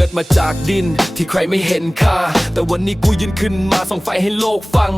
เกิดมาจากดินที่ใครไม่เห็นค่า แต่วันนี้กูยืนขึ้นมาส่องไฟให้โลกฟัง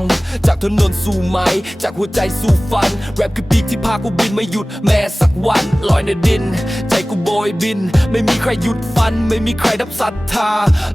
จากถนนสู่ไม้จากหัวใจสู่ฝัน แรปคือปีกที่พากูบินไม่หยุดแม้สักวัน ลอยในดิน ใจกูโบยบิน ไม่มีใครหยุดฟัน ไม่มีใครดับศรัทธา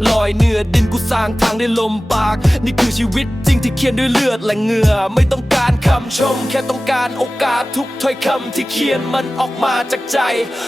ลอยเหนือดินกูสร้างทางด้วยลมปาก นี่คือชีวิตจริงที่เขียนด้วยเลือดและเหงื่อ ไม่ต้องการคำชม แค่ต้องการโอกาสทุกถ้อยคำที่เขียนมันออกมาจากใจ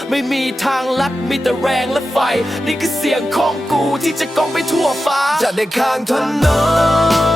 ไม่มีทางลัดมีแต่แรงและไฟ นี่คือเสียงของกูที่จะก้อ วฟ้าจะได้ข้างถนน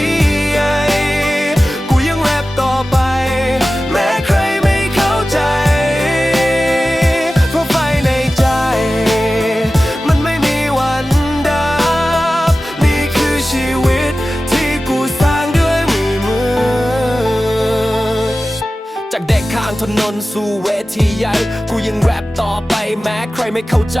จากเด็กข้างถนนสู่เวทีใหญ่ กูยังแรปต่อไปแม้ใครไม่เข้าใจ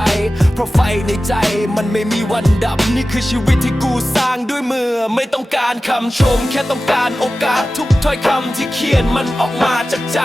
เพราะไฟในใจมันไม่มีวันดับ นี่คือชีวิตที่กูสร้างด้วยมือ ไม่ต้องการคำชม แค่ต้องการโอกาสทุกถ้อยคำที่เขียนมันออกมาจากใจ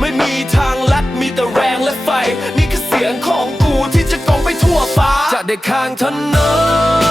ไม่มีทางลัดมีแต่แรงและไฟ นี่คือเสียงของกูที่จะกองไปทั่วฟ้า จากเด็กข้างถนน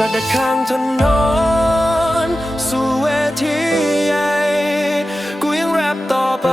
จากเด็กข้างถนนสู่เวทีใหญ่ กูยังแรปต่อไป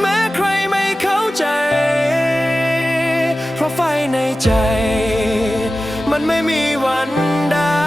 แม้ใครไม่เข้าใจ เพราะไฟในใจ มันไม่มีวันดั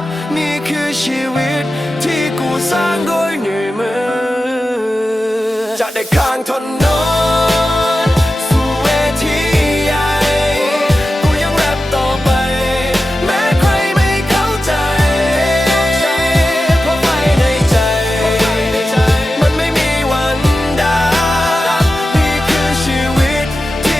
บ นี่คือชีวิตที่กูสร้างด้วยเหนื่อยมือจากเด็กข้างถน